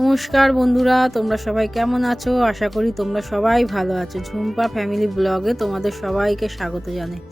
নমস্কার বন্ধুরা, তোমরা সবাই কেমন আছো? আশা করি তোমরা সবাই ভালো আছো। ঝুম্পা ফ্যামিলি ব্লগে তোমাদের সবাইকে স্বাগত জানাই।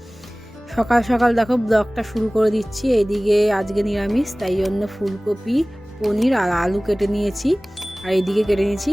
সকাল সকাল দেখো, ব্লগটা শুরু করে দিচ্ছি। এইদিকে আজকে নিরামিষ, তাই জন্য ফুলকপি, পনির আর আলু কেটে নিয়েছি। আর এইদিকে কেটে নিয়েছি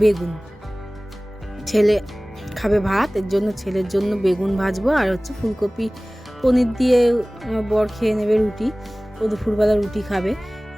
বেগুন। ছেলে খাবে ভাত, এর জন্য ছেলের জন্য বেগুন ভাজবো। আর হচ্ছে ফুলকপি, পনির দিয়ে বর খেয়ে নেবে রুটি। ও দুপুরবেলা রুটি খাবে।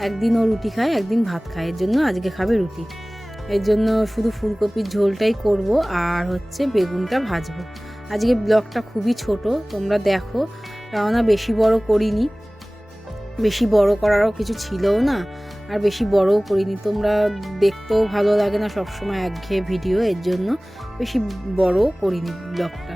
একদিন ও রুটি খায়, একদিন ভাত খায়। এর জন্য আজকে খাবে রুটি। এর জন্য শুধু ফুলকপির ঝোলটাই করব আর হচ্ছে বেগুনটা ভাজবো। আজকে ব্লগটা খুবই ছোট, তোমরা দেখো। কেননা বেশি বড় করিনি। বেশি বড় করারও কিছু ছিলও না, আর বেশি বড়ও করিনি। তোমরা দেখতেও ভালো লাগে না সবসময় একঘেয়ে ভিডিও, এর জন্য বেশি বড়ও করিনি ব্লগটা।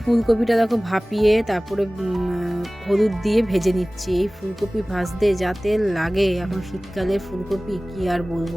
ফুলকপিটা দেখো ভাপিয়ে তারপরে হলুদ দিয়ে ভেজে নিচ্ছি। এই ফুলকপি ভাজতে যাতে লাগে এখন শীতকালে ফুলকপি, কি আর বলব?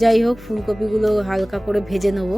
যাই হোক, ফুলকপিগুলো হালকা করে ভেজে নেব।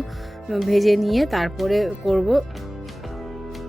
ভেজে নিয়ে তারপরে করব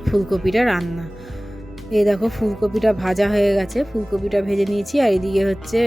ফুলকপিটা রান্না। এই দেখো, ফুলকপিটা ভাজা হয়ে গেছে। ফুলকপিটা ভেজে নিয়েছি আর এদিকে হচ্ছে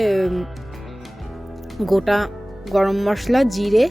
গোটা গরম মশলা, জিরে,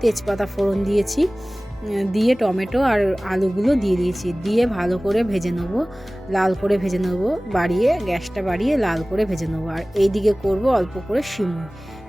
তেজপাতা ফোড়ন দিয়েছি। দিয়ে টমেটো আর আলুগুলো দিয়ে দিয়েছি। দিয়ে ভালো করে ভেজে নেব, লাল করে ভেজে নেব, বাড়িয়ে গ্যাসটা বাড়িয়ে লাল করে ভেজে নেব। আর এইদিকে করব অল্প করে সিমুই।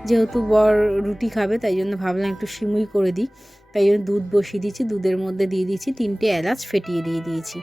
যেহেতু বর রুটি খাবে, তাই জন্য ভাবলাম একটু সিমুই করে দিই। তাই জন্য দুধ বসিয়ে দিয়েছি, দুধের মধ্যে দিয়ে দিয়েছি তিনটে এলাচ ফেটিয়ে দিয়ে দিয়েছি।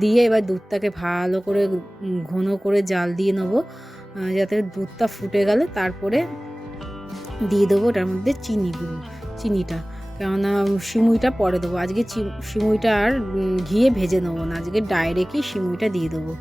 দিয়ে এবার দুধটাকে ভালো করে ঘন করে জাল দিয়ে নেব যাতে দুধটা ফুটে গেলে তারপরে দিয়ে দেবো ওটার মধ্যে চিনিগুলো চিনিটা। কেননা সিমুইটা পরে দেবো। আজকে সিমুইটা আর ঘিয়ে ভেজে নেব না। আজকে ডাইরেক্টই সিমুইটা দিয়ে দেবো।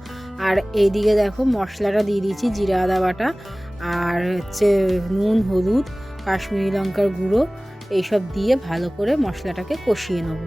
আর এইদিকে দেখো মশলাটা দিয়ে দিয়েছি জিরা আদা বাটা আর হচ্ছে নুন, হলুদ, কাশ্মীরি লঙ্কার গুঁড়ো, এইসব দিয়ে ভালো করে মশলাটাকে কষিয়ে নেব।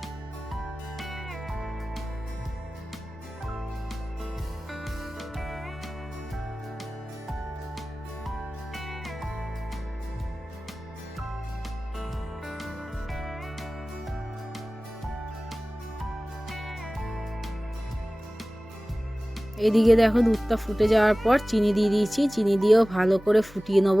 এদিকে দেখো দুধটা ফুটে যাওয়ার পর চিনি দিয়ে দিয়েছি। চিনি দিয়েও ভালো করে ফুটিয়ে নেব।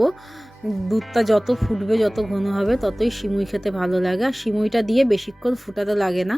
দুধটা যত ফুটবে, যত ঘন হবে, ততই সিমুই খেতে ভালো লাগে। আর সিমুইটা দিয়ে বেশিক্ষণ ফুটাতে লাগে না।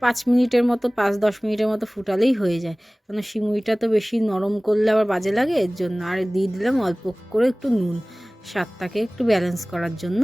পাঁচ মিনিটের মতো, পাঁচ দশ মিনিটের মতো ফুটালেই হয়ে যায়। কারণ সিমুইটা তো বেশি নরম করলে আবার বাজে লাগে? এর জন্য আর দিয়ে দিলাম অল্প করে একটু নুন। স্বাদটাকে একটু ব্যালেন্স করার জন্য।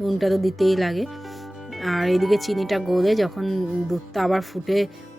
নুনটা তো দিতেই লাগে। আর এদিকে চিনিটা গলে যখন দুধটা আবার ফুটে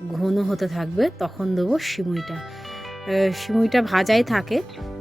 ঘন হতে থাকবে, তখন দেবো সিমুইটা। সিমুইটা ভাজাই থাকে।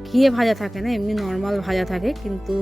ঘিয়ে ভাজা থাকে না, এমনি নর্মাল ভাজা থাকে, কিন্তু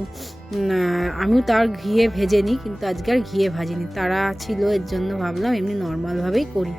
আমিও তার ঘিয়ে ভেজে নিই কিন্তু আজকে আর ঘিয়ে ভাজিনি। তারা ছিল, এর জন্য ভাবলাম এমনি নর্মালভাবেই করি।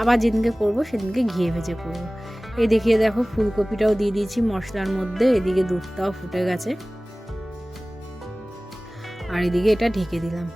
আবার যেদিনকে করব, সেদিনকে ঘিয়ে ভেজে করব। এই দেখিয়ে দেখো, ফুলকপিটাও দিয়ে দিয়েছি মশলার মধ্যে, এদিকে দুধটাও ফুটে গেছে। আর এদিকে এটা ঢেকে দিলাম।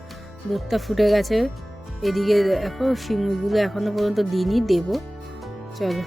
দুধটা ফুটে গেছে। এদিকে দেখো শিমুইগুলো এখনও পর্যন্ত দিনই দেবো। চলো।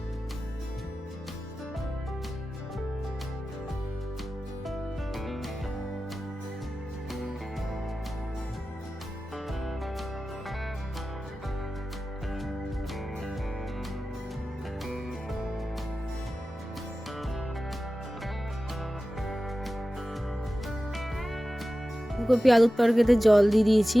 ফুলকপি আলুর তরকারিতে জল দিয়ে দিয়েছি।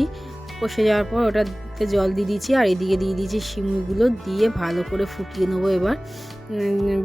কষে যাওয়ার পর ওটাতে জল দিয়ে দিয়েছি আর এদিকে দিয়ে দিয়েছি সিমুইগুলো দিয়ে ভালো করে ফুটিয়ে নেব এবার।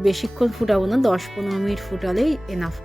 বেশিক্ষণ ফুটাবো না, দশ পনেরো মিনিট ফুটালেই এনাফ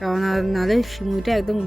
কারণ নাহলে শিমুইটা একদম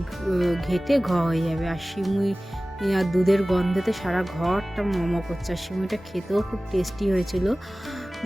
ঘেটে ঘ হয়ে যাবে। আর শিমুই, আর দুধের গন্ধেতে সারা ঘরটা মম করছে। আর সিমুইটা খেতেও খুব টেস্টি হয়েছিল।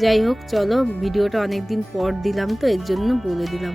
যাই হোক, চলো, ভিডিওটা অনেক দিন পর দিলাম তো, এর জন্য বলে দিলাম।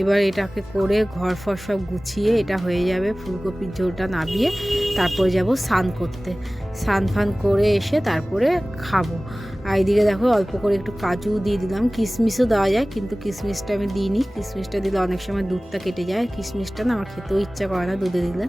এবার এটাকে করে ঘর ফর সব গুছিয়ে এটা হয়ে যাবে ফুলকপির ঝোলটা নাবিয়ে তারপরে যাব স্নান করতে। স্নান ফান করে এসে তারপরে খাব। আর এদিকে দেখো অল্প করে একটু কাজু দিয়ে দিলাম। কিশমিশও দেওয়া যায় কিন্তু কিশমিশটা আমি দিইনি। কিশমিশটা দিলে অনেক সময় দুধটা কেটে যায়। কিশমিশটা না আমার খেতেও ইচ্ছা করে না দুধে দিলে।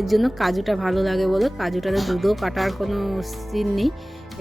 এর জন্য কাজুটা ভালো লাগে বলে কাজুটাতে দুধও কাটার কোনো সিন নেই।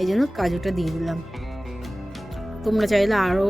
এই জন্য কাজুটা দিয়ে দিলাম। তোমরা চাইলে আরও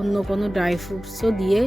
অন্য কোনো ড্রাই ফ্রুটসও দিয়ে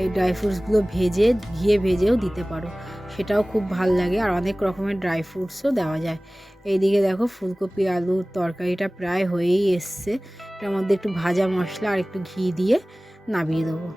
এই ড্রাই ফ্রুটসগুলো ভেজে, ঘিয়ে ভেজেও দিতে পারো। সেটাও খুব ভালো লাগে আর অনেক রকমের ড্রাই ফ্রুটসও দেওয়া যায়। এইদিকে দেখো ফুলকপি আলুর তরকারিটা প্রায় হয়েই এসছে। এটার মধ্যে একটু ভাজা মশলা আর একটু ঘি দিয়ে নামিয়ে দেবো।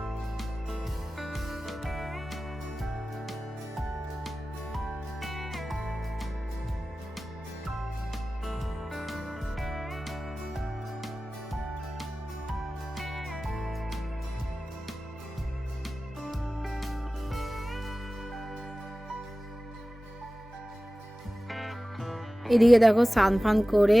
এদিকে দেখো স্নান ফান করে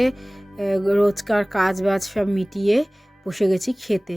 রোজকার কাজ বাজ সব মিটিয়ে বসে গেছি খেতে।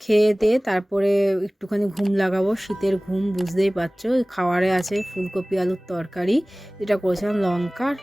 খেতে তারপরে একটুখানি ঘুম লাগাবো। শীতের ঘুম, বুঝতেই পারছ? খাওয়ারে আছে ফুলকপি, আলুর তরকারি, যেটা করেছিলাম লঙ্কার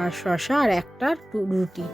আর শশা আর একটা রুটি।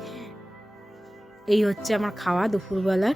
এই হচ্ছে আমার খাওয়া, দুপুরবেলার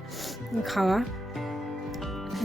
খাওয়া।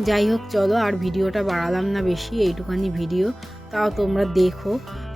যাই হোক, চলো আর ভিডিওটা বাড়ালাম না বেশি, এইটুখানি ভিডিও। তাও তোমরা দেখো।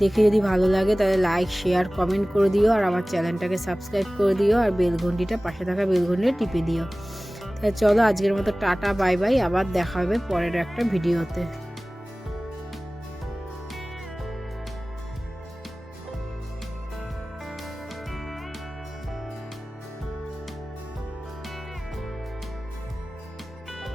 দেখে যদি ভালো লাগে তাহলে লাইক শেয়ার কমেন্ট করে দিও আর আমার চ্যানেলটাকে সাবস্ক্রাইব করে দিও আর বেলঘন্টিটা পাশে থাকা বেলঘন্টিটা টিপে দিও। তাহলে চলো আজকের মতো টাটা বাই বাই আবার দেখা হবে পরের একটা ভিডিওতে।